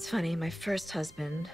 It's funny, my first husband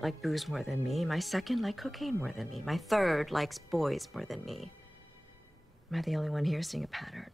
liked booze more than me. My second liked cocaine more than me. My third likes boys more than me. Am I the only one here seeing a pattern?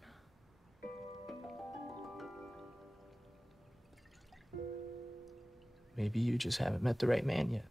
Maybe you just haven't met the right man yet.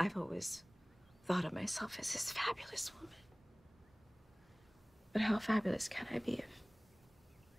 I've always thought of myself as this fabulous woman. But how fabulous can I be if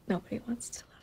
nobody wants to love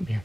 Come here.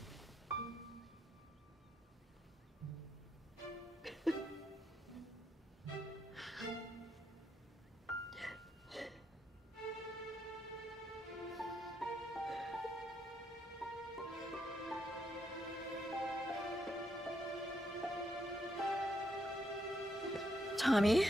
Tommy,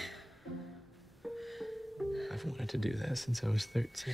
I've wanted to do that since I was 13.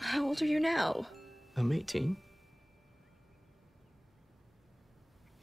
how old are you now? I'm 18.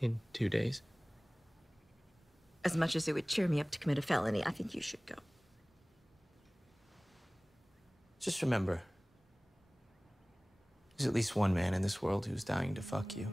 In two days. As much as it would cheer me up to commit a felony, I think you should go. Just remember, there's at least one man in this world who's dying to fuck you.